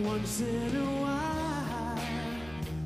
Once in a while,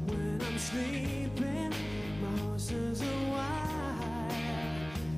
when I'm sleeping, my horse is wild,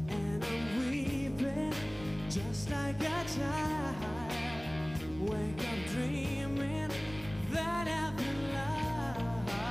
and I'm weeping just like a child. Wake up dreaming that I've been loved.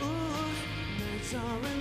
Ooh, nights are.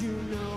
you know.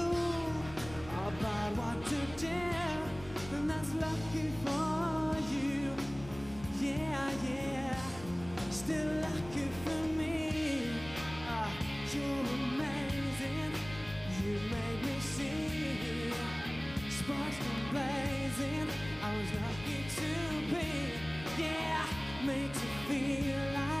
sparks come blazing. I was lucky to be, yeah, made to feel like.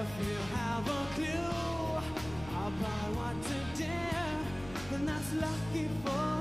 If you have a clue about what to do, then that's lucky for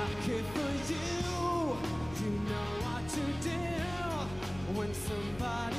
looking for you. You know what to do when somebody.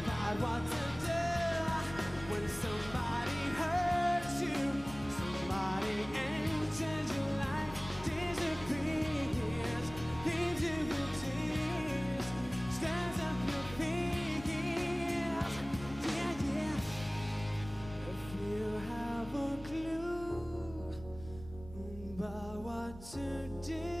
Today.